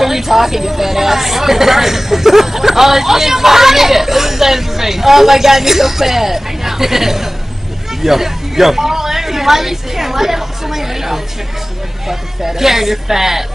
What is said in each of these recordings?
Are you talking, you fat ass? oh, it's me funny nigga. Who's that for me? oh my god, you're so fat. Yo, yo. Why is Karen? Why do you have so many wrinkles? Fucking fat ass. Karen, you're fat.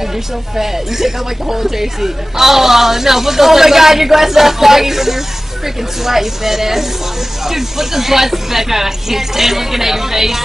Dude, you're so fat. You take up like the whole entire seat. Oh, no, put those Oh my god, sunglasses- your glasses are foggy from your freaking sweat, you fat ass. Dude, put those glasses back on. I can't stand looking at your face.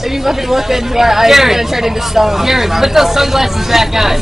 If you fucking look into our eyes, you're Gary. gonna turn into stone. Karen, put those sunglasses back on.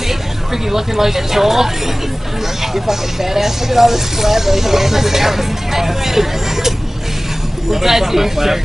Freaking looking like a troll. You fucking fat ass. Look at all this flab right here. Besides your shirt.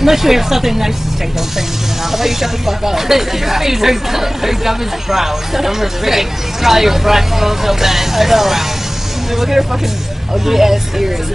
Unless you have something nice to say, don't say anything How about you shut the fuck up? Your face, her, her gum is brown. Remember, freaking, probably your breath smells so bad. I know. Dude, look at her fucking ugly ass ears.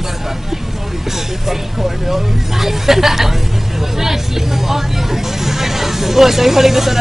Fucking cornrows. What, so you're putting this on?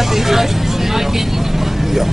Yo.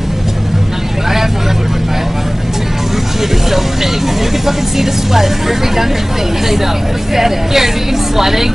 Shit is so big. You can fucking see the sweat dripping down her face. I know. Karen, are you sweating?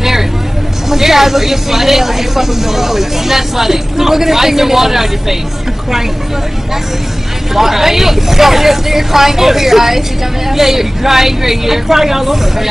Karen, Oh my Gary, god, look at your fingernails, you fucking gross. you're not sweating. Look at her Why is there water on your face? I'm Crying. Why? Crying. You're, you're crying over your eyes, you dumbass? Yeah, you're crying right I here. cry all over. God.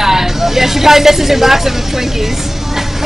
Yeah, she probably misses her box of Twinkies.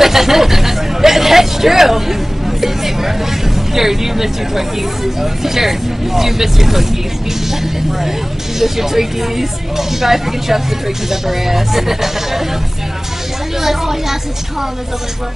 That- That's true. Jared, do you miss your Twinkies? Jared, do you miss your Twinkies? You miss your Twinkies. You probably freaking shoves the Twinkies up her ass. I feel like my ass is calm as a liberal.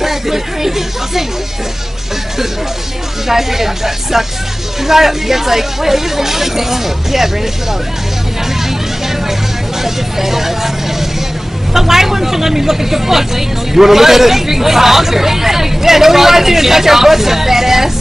But with crazy thing. You probably freaking sucks. You probably gets like, wait, are you gonna Yeah, Brandon, shut up. Such a fat. But why wouldn't you let me look at your book? You wanna look at it? Yeah, nobody wants you to touch our butts, you fat ass.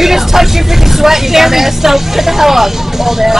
You just touched your freaking sweat, you dumbass. So shut the hell up, old ass.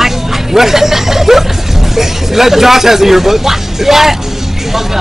What? Let Josh has a yearbook. Yeah,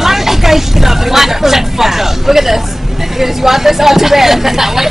Why don't you guys get up and look at Shut the fuck up. look at this. Look at this. You want this? Oh, too bad.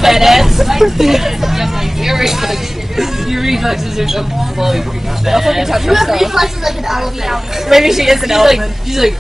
fat ass. Your reflexes, your reflexes are so blowy. Don't fucking touch You have stuff. reflexes like an elephant. Maybe she is an She's like, elephant. she's like,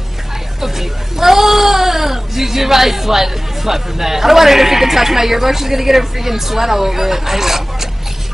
okay. Oh! She, she probably sweat, sweat from that. I don't want her to freaking touch my yearbook. She's gonna get her freaking sweat all over it. I know.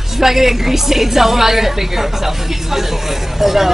She's probably gonna get grease stains all She's over probably it. gonna figure herself into this. I know.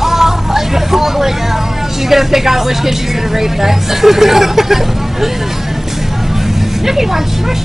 Oh, I went all the way down. She's gonna pick out which kid she's gonna rape next. Nicky wants smush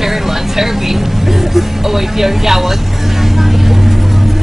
Karen wants herpes. Oh wait, you already got one.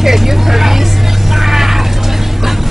Karen, you have herpes?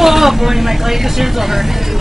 Oh, boy, my latest ears over.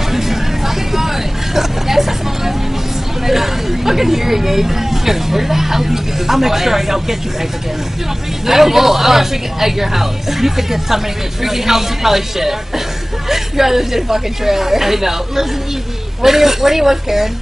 Fucking hearing aid. Karen, where the hell did you get this I'll make sure I don't get you guys again. I don't know. I'm freaking at your house. You could get somebody that's Freaking really house is probably shit. You guys live in a fucking trailer. I know. Lives in easy. Where do you Where do you live, Karen?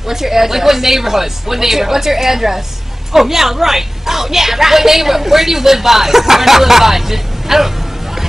What's your address? Like what neighborhood? What what's, your, what's your address? Oh, yeah, right. Oh yeah, What neighborhood? Where do you live by? Where do you live by? Just, I don't.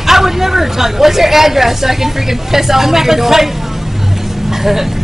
I would never tell you. What's your address so I can freaking piss all I'm over your door?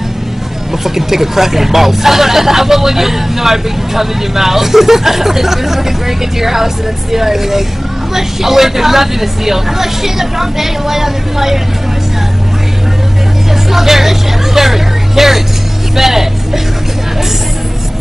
tell you. I'm gonna fucking take a crack in your mouth. How about, how about when you know I bring cum in your mouth? I'm gonna fucking break into your house and then steal everything. I'm gonna shit Oh wait, a there's nothing to steal. I'm gonna shit a brown bag and light on the fire and the doorstep. It's gonna smell Karen, delicious. Karen, Karen, fat ass.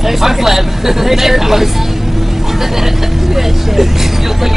Nice Our fucking- flab. Nice Next herpes. house. Good shit. You look like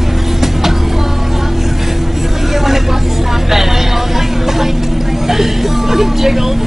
it was. Fat ass. Jiggled.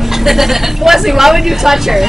Wesley, why would you touch her?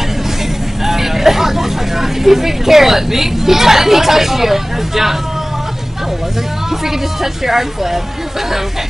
You freaking Karen. What, me? He, tou- he touched you. John. No, it wasn't. You freaking just touched your arm flab. okay.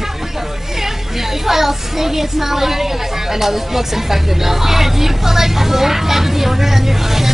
It's probably all stinky and smelly. I know, this book's infected now. Here, do you put like a whole can of deodorant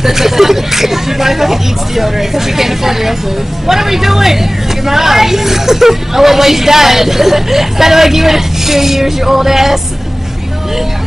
on your shit? She probably fucking eats deodorant because she can't afford real food. What are we doing? Your mom. Oh, well, he's dead. kind of like you in a few years, you old ass.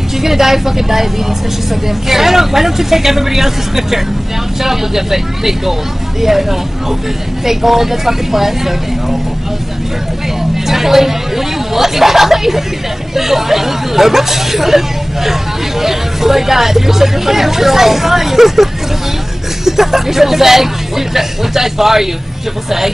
She's gonna die of fucking diabetes because she's so damn Why don't, why don't you take everybody else's picture? Shut up with that fake, fake gold. Yeah, no. Fake gold, that's fucking plastic. What are you looking at? That bitch. Oh my god, you're such a fucking troll. You're Triple sag. a What size bar are you? Triple sag.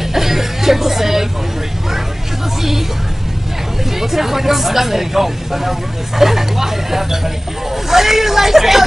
triple sag. Triple C. Look at her fucking stomach. What are you like saying?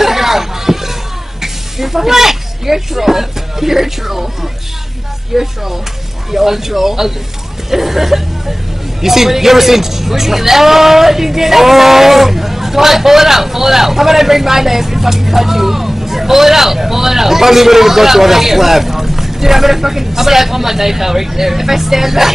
You're fucking. You're a troll. You're a troll. You're a troll. You old troll. You seen? You ever seen? Where'd you get that? Oh, you get that? Oh, Come on, pull it out, pull it out, How about I bring my knife and fucking cut you? pull it out, pull it out. you probably wouldn't even go Pull it through that right Dude, I'm gonna fucking How about I stab. pull my knife out right there? If I stand back,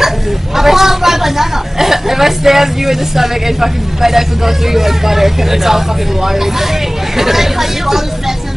I'm all my banana. if I stab you in the stomach and fucking my knife will go through you like butter because it's all fucking large. I cut you all this medicine.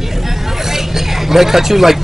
They cut you like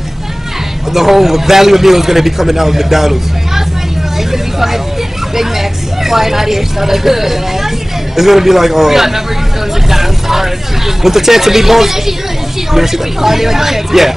the whole value of meal is gonna be coming out of McDonald's. It's gonna be fucking Big Macs flying out of your stomach. It's gonna be like um remember you go to McDonald's tomorrow and with the chance of meatballs. She's doing it. She's You ever ordering seen that? Oh, like the? Yeah.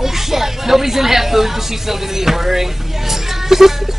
Oh shit. Nobody's gonna have food because she's still gonna be ordering.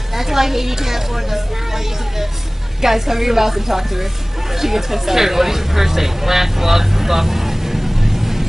That's why Haiti can't afford this. Why you think this? Guys, cover your mouth and talk to her. She gets pissed Sure, what off. your first name? Laugh, love, fuck.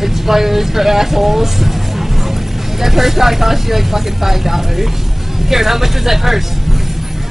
It's spiders for assholes. That purse probably cost you like fucking five dollars. Karen, how much was that purse?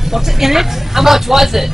What's in it? How much was it?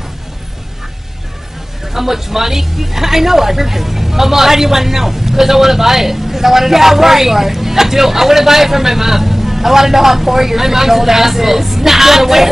How much money? I know, I heard you. How Why much? do you want to know? Because I want to buy it. Because I want to know Yeah, how poor right. you are. I do. I want to buy it for my mom. I want to know how poor your My freaking mom's old an ass asshole. is. Nah, wait.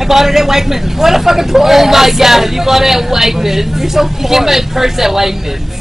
I bought it at Wegmans. What a fucking poor Oh my ass. god, you bought it at Wegmans. You're so You poor. gave my purse at Wegmans.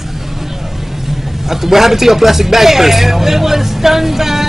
What happened to your plastic bag purse? It was done by,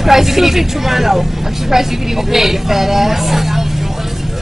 surprised you can even. Toronto. I'm surprised you can even Okay. okay. your fat ass.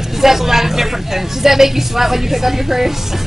Does That's a that, lot of different things. does that make you sweat when you pick up your purse?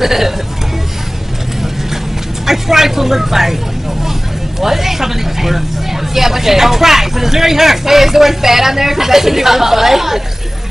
I try to live by what? some of these words. Yeah, but Okay. you I don't. try, but it's very hard. Hey, is the word fat on there? Because that's what you would buy.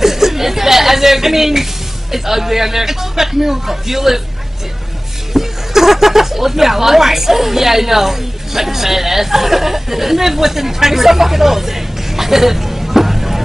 It's that, there, I mean, it's ugly on there. expect miracles. Do you live? What the Yeah, fuck? right. Yeah, I know. Fucking fat ass. Live with You're integrity. so fucking old.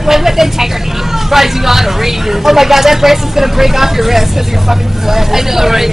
Live with integrity. Surprised you know how to read. Oh my god, that bracelet's gonna break off your wrist because you're fucking flat. I know, right?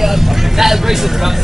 That bracelet's rough.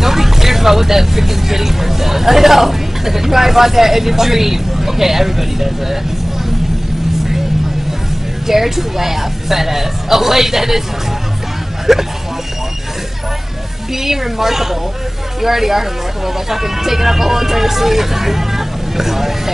Nobody cares about what that freaking shitty purse says. I know. You probably bought that in your fucking Dream. Okay, everybody does that. dare to laugh. Fat ass. Oh wait, that is. Be remarkable. You already are remarkable by fucking taking up a whole entire seat.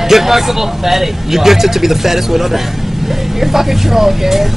Get- Remarkable fatty. You gifted to be the fattest one under. You're a fucking troll, Karen.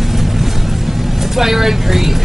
That's why you're in green.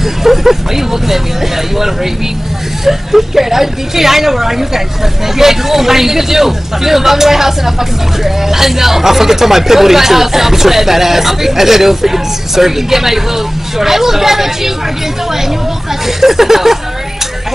Why are you looking at me like that? You want to rape me? Karen, I would beat See, you. I know where you guys live. Okay, cool. What are you gonna do? Dude, come to my house and I'll fucking beat your ass. I know. I'll fucking tell my pit bull to Go eat your, eat your fat ass, and then it'll freaking serve You get my little short I will dog. grab a cheeseburger and throw it and you will go fetch it.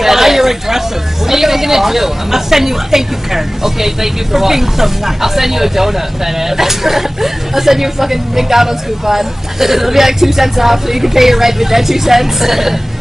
I buy your addresses. What are you gonna do? I'm I'll send you a thank you card okay. Thank you for for what? being so nice. I'll send you a donut, fat ass. I'll send you a fucking McDonald's coupon. It'll be like two cents off, so you can pay your rent with that two cents.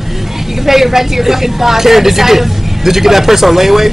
You can pay your rent to your fucking boss. Karen, did you get of- did you get that purse on layaway?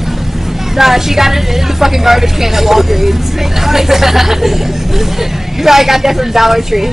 Nah, she got it in the fucking garbage can at Walgreens. you probably got that from Dollar Tree.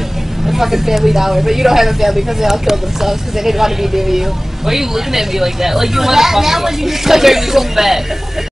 The fucking Family Dollar. But you don't have a family because they all killed themselves because they didn't want to be near you. Why are you looking at me like that? Like you want to fuck me? was you just Because you're so fat.